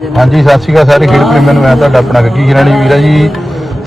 ਹਾਂਜੀ, ਸਤਿ ਸ਼੍ਰੀ ਅਕਾਲ ਸਾਰੇ ਖੇਡ ਪ੍ਰੇਮੀਆਂ ਨੂੰ ਮੈਂ ਤੁਹਾਡਾ ਆਪਣਾ ਗੱਗੀ ਗਿਰਾਣੀ ਵੀਰਾ ਜੀ।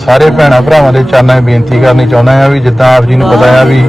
ਸਾਰੇ ਭੈਣਾਂ ਭਰਾਵਾਂ ਦੇ ਚਰਨਾਂ 'ਚ ਬੇਨਤੀ ਕਰਨੀ ਚਾਹੁੰਦਾ ਹਾਂ ਵੀ ਜਿੱਦਾਂ ਆਪ ਜੀ ਨੂੰ ਪਤਾ ਆ ਵੀ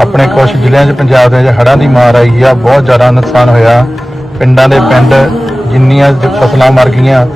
ਆਪਣੇ ਕੁਝ ਜ਼ਿਲ੍ਹਿਆਂ 'ਚ, ਪੰਜਾਬ ਦੇ ਹੜ੍ਹਾਂ ਦੀ ਮਾਰ ਆਈ ਆ, ਬਹੁਤ ਜ਼ਿਆਦਾ ਨੁਕਸਾਨ ਹੋਇਆ। ਪਿੰਡਾਂ ਦੇ ਪਿੰਡ ਜਿੰਨੀਆਂ ਫਸਲਾਂ ਮਰ ਗਈਆਂ,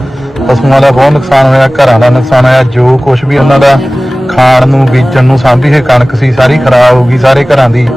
ਪਸ਼ੂਆਂ ਦਾ ਬਹੁਤ ਨੁਕਸਾਨ ਹੋਇਆ, ਘਰਾਂ ਦਾ ਨੁਕਸਾਨ ਹੋਇਆ, ਜੋ ਕੁਝ ਵੀ ਉਹਨਾਂ ਦਾ ਖਾਣ ਨੂੰ, ਬੀਜਣ ਨੂੰ ਸਾਂਭੀ ਹੋਈ ਕਣਕ ਸੀ, ਸਾਰੀ ਖਰਾਬ ਹੋ ਗਈ ਸਾਰੇ ਘਰਾਂ ਦੀ।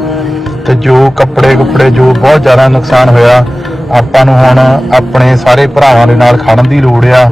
ਤੇ ਜੋ ਕੱਪੜੇ ਕੁੱਪੜੇ ਜੋ ਬਹੁਤ ਜ਼ਿਆਦਾ ਨੁਕਸਾਨ ਹੋਇਆ ਆਪਾਂ ਨੂੰ ਹੁਣ ਆਪਣੇ ਸਾਰੇ ਭਰਾਵਾਂ ਦੇ ਨਾਲ ਖੜਨ ਦੀ ਲੋੜ ਆ।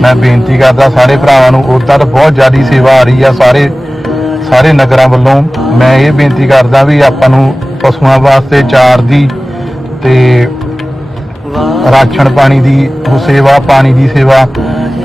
ਮੈਂ ਬੇਨਤੀ ਕਰਦਾ ਸਾਰੇ ਭਰਾਵਾਂ ਨੂੰ ਉਦਾਂ ਤਾਂ ਬਹੁਤ ਜ਼ਿਆਦੀ ਸੇਵਾ ਆ ਰਹੀ ਆ ਸਾਰੇ ਸਾਰੇ ਨਗਰਾਂ ਵੱਲੋਂ। ਮੈਂ ਇਹ ਬੇਨਤੀ ਕਰਦਾ ਵੀ ਆਪਾਂ ਨੂੰ ਪਸ਼ੂਆਂ ਵਾਸਤੇ ਚਾਰ ਦੀ ਤੇ ਰਾਸ਼ਨ ਪਾਣੀ ਦੀ ਸੇਵਾ, ਪਾਣੀ ਦੀ ਸੇਵਾ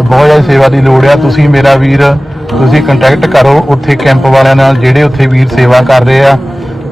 ਬਹੁਤ ਜ਼ਿਆਦਾ ਸੇਵਾ ਦੀ ਲੋੜ ਆ। ਤੁਸੀਂ ਮੇਰਾ ਵੀਰ, ਤੁਸੀਂ ਕੰਟੈਕਟ ਕਰੋ, ਉੱਥੇ ਕੈਂਪ ਵਾਲਿਆਂ ਨਾਲ ਜਿਹੜੇ ਉੱਥੇ ਵੀਰ ਸੇਵਾ ਕਰ ਰਹੇ ਆ।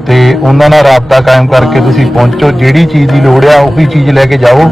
ਤੇ ਉਹਨਾਂ ਨਾਲ ਰਾਬਤਾ ਕਾਇਮ ਕਰਕੇ ਤੁਸੀਂ ਪਹੁੰਚੋ। ਜਿਹੜੀ ਚੀਜ਼ ਦੀ ਲੋੜ ਆ, ਉਹੀ ਚੀਜ਼ ਲੈ ਕੇ ਜਾਓ।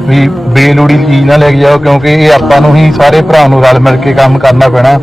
ਵੀ ਬੇਲੋੜੀ ਚੀਜ਼ ਨਾ ਲੈ ਕੇ ਜਾਓ, ਕਿਉਂਕਿ ਇਹ ਆਪਾਂ ਨੂੰ ਹੀ ਸਾਰੇ ਭਰਾ ਨੂੰ ਰਲ ਮਿਲ ਕੇ ਕੰਮ ਕਰਨਾ ਪੈਣਾ।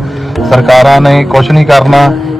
ਸਰਕਾਰਾਂ ਨੇ ਕੁਝ ਨਹੀਂ ਕਰਨਾ।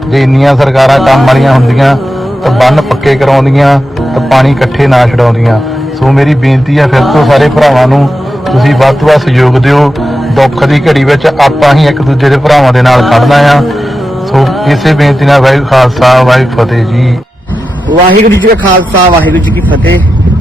ਜੇ ਇੰਨੀਆਂ ਸਰਕਾਰਾਂ ਕੰਮ ਵਾਲੀਆਂ ਹੁੰਦੀਆਂ, ਤਾਂ ਬੰਨ ਪੱਕੇ ਕਰਾਉਂਦੀਆਂ, ਤਾਂ ਪਾਣੀ ਇਕੱਠੇ ਨਾ ਛਡਾਉਂਦੀਆਂ। ਸੋ ਮੇਰੀ ਬੇਨਤੀ ਹੈ ਫਿਰ ਤੋਂ ਸਾਰੇ ਭਰਾਵਾਂ ਨੂੰ ਤੁਸੀਂ ਵੱਧ ਤੋਂ ਵੱਧ ਸਹਿਯੋਗ ਦਿਓ। ਦੁੱਖ ਦੀ ਘੜੀ ਵਿੱਚ ਆਪਾਂ ਹੀ ਇੱਕ ਦੂਜੇ ਦੇ ਭਰਾਵਾਂ ਦੇ ਨਾਲ ਖੜਨਾ ਆ। ਸੋ ਇਸੇ ਬੇਨਤੀ ਨਾਲ ਵਾਹਿਗੁਰੂ ਖਾਲਸਾ, ਵਾਹਿਗੁਰੂ ਫਤਿਹ ਜੀ। ਵਾਹਿਗੁਰੂ ਜੀ ਕਾ ਖਾਲਸਾ, ਵਾਹਿਗੁਰੂ ਜੀ ਕੀ ਫਤਿਹ।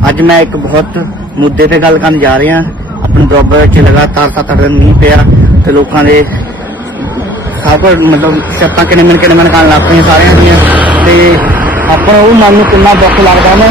ਅੱਜ ਮੈਂ ਇੱਕ ਬਹੁਤ ਮੁੱਦੇ ਤੇ ਗੱਲ ਕਰਨ ਜਾ ਰਿਹਾ। ਆਪਣੇ ਬਰਾਬਰ ਵਿੱਚ ਲਗਾਤਾਰ ਸੱਤ ਅੱਠ ਦਿਨ ਮੀਂਹ ਪਿਆ ਤੇ ਲੋਕਾਂ ਦੇ ਸਭ ਕੁਝ ਮਤਲਬ ਛੱਤਾਂ ਕਿਨੇ ਮਿਲ ਕਿਨੇ ਮਿਲ ਕਰਨ ਲੱਗ ਪਈਆਂ ਸਾਰਿਆਂ ਦੀਆਂ। ਤੇ ਆਪਾਂ ਉਹ ਮਨ ਨੂੰ ਕਿੰਨਾ ਦੁੱਖ ਲੱਗਦਾ ਨਾ।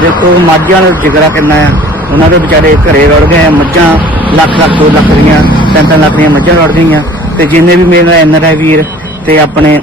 ਦੇਖੋ ਮਾਝਾਂ ਦਾ ਜਿਗਰਾ ਕਿੰਨਾ ਆ। ਉਹਨਾਂ ਦੇ ਵਿਚਾਰੇ ਘਰੇ ਰੁੜ ਗਏ ਮੱਝਾਂ ਲੱਖ ਲੱਖ, ਦੋ ਲੱਖ ਦੀਆਂ, ਤਿੰਨ ਤਿੰਨ ਲੱਖ ਦੀਆਂ ਮੱਝਾਂ ਰੁੜ ਗਈਆਂ। ਤੇ ਜਿੰਨੇ ਵੀ ਮੇਰੇ ਐਨਆਰਆਈ ਵੀਰ, ਤੇ ਆਪਣੇ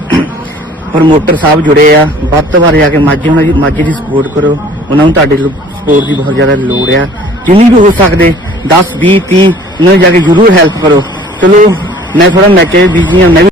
ਪ੍ਰਮੋਟਰ ਸਾਹਿਬ ਜੁੜੇ ਆ। ਵੱਧ ਤੋਂ ਵੱਧ ਜਾ ਕੇ ਮਾਝੇ ਉਹਨਾਂ ਦੀ, ਮਾਝੇ ਦੀ ਸਪੋਰਟ ਕਰੋ। ਉਹਨਾਂ ਨੂੰ ਤੁਹਾਡੇ ਸਪੋਰਟ ਦੀ ਬਹੁਤ ਜ਼ਿਆਦਾ ਲੋੜ ਆ। ਜਿੰਨੀ ਵੀ ਹੋ ਸਕਦੇ 10 20 30 ਉਹਨਾਂ ਨੂੰ ਜਾ ਕੇ ਜ਼ਰੂਰ ਹੈਲਪ ਕਰੋ। ਚਲੋ, ਮੈਂ ਥੋੜਾ ਮੈਸੇਜ ਬੀਜੀ ਹਾਂ ਮੈਂ ਵੀ